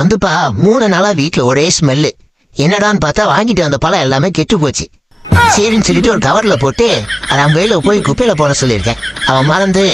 வந்துப்பா மூணு நாளா வீட்ல ஒரே ஸ்மெல்லு என்னடான்னு பார்த்தா வாங்கிட்டு வந்த பழம் எல்லாமே கெட்டு போச்சு. சரின்னு சொல்லிட்டு ஒரு கவர்ல போட்டு அதை அவன் வெளியில போய் குப்பையில போட சொல்லியிருக்கேன். அவன் மறந்து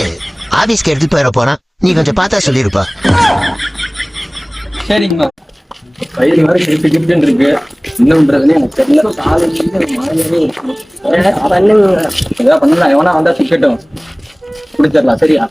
ஆபீஸ்க்கு எடுத்துட்டு போயிட போனான். நீ கொஞ்சம் பார்த்தா சொல்லிருப்பா சரிங்கம்மா. கையில் வேற இருக்கு. என்ன பண்றதுன்னு எனக்கு தெரியல. காலையில மாலையாவே இருக்கு. ஏதாவது பண்ணலாம் எவனா வந்தா திக்கட்டும் குடிச்சிடலாம். சரியா?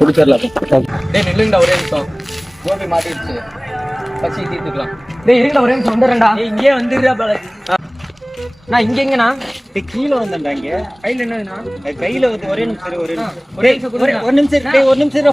குடிச்சிடலாம். டேய் நில்லுங்கடா ஒரே நிமிஷம். கோபி மாட்டிடுச்சு. பசி தீர்த்துக்கலாம். டேய் இருங்கடா ஒரே நிமிஷம் வந்துடுறேன்டா. இங்கே வந்துடுறா பாலாஜி நான் இங்க எங்கண்ணா? டேய், கீழே வந்தேன்டா இங்க. கையில் என்னதுண்ணா? கையில வந்து ஒரே நிமிஷம் ஒரே நிமிஷம். ஒரே நிமிஷம் ஒரே நிமிஷம் டேய், ஒரு நிமிஷம்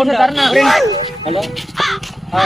நிமிஷம். ஹலோ? ஆ.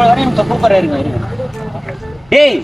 ஒரே நிமிஷம் டேய்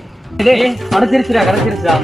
டேய் அடைச்சிருச்சுடா கிடைச்சிருச்சுடா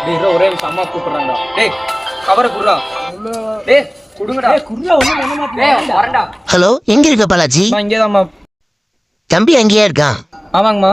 டேய் இதோ ஒரே நிமிஷம் அம்மா கூப்பிடுறாங்கடா டேய் கவரை குடுறா டேய் குடுங்கடா குர்ரா ஒண்ணும் பண்ண மாட்டேன் டேய் வரேன்டா ஹலோ எங்க இருக்க பாலாஜி தம்பி அங்கேயே இருக்கான்? ஆமாங்கம்மா.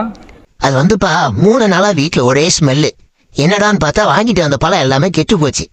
அது வந்துப்பா மூணு நாளா வீட்ல ஒரே ஸ்மெல்லு என்னடான்னு பார்த்தா வாங்கிட்டு வந்த பழம் எல்லாமே கெட்டு போச்சு.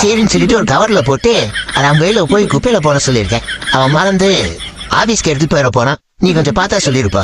சரின்னு சொல்லிட்டு ஒரு கவர்ல போட்டு அதை அவன் வெளியில போய் குப்பையில போட சொல்லியிருக்கேன். அவன் மறந்து ஆபீஸ்க்கு எடுத்துட்டு போயிட போனான் நீ கொஞ்சம் பார்த்தா சொல்லிருப்பா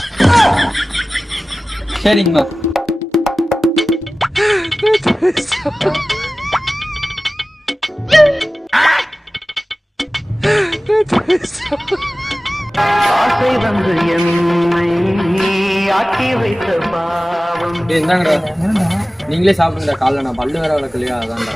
சரிங்கம்மா. ஆசை வந்து என்னை ஆக்கி வைத்த பாவம் டேய் இந்தாங்கடா. நீங்களே சாப்பிடுங்கடா. காலைல நான் பல்லு வேற வளர்க்கலையா? அதான்டா.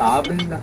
சாப்பிடுங்கடா.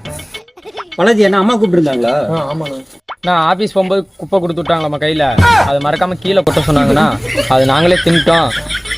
பாலாஜி என்ன அம்மா கூப்பிட்டுருந்தாங்களா? ஆ ஆமாண்ணா. நான் ஆஃபீஸ் போகும்போது குப்பை கொடுத்து விட்டாங்களாம்மா கையில். அது மறக்காமல் கீழே கொட்ட சொன்னாங்கண்ணா அது நாங்களே தின்ட்டோம்.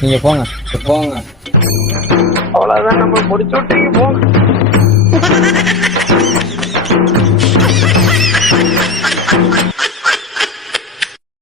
நீங்கள் போங்க. போங்க. அவ்வளோதான் நம்ம முடிச்சு விட்டீங்க போங்க.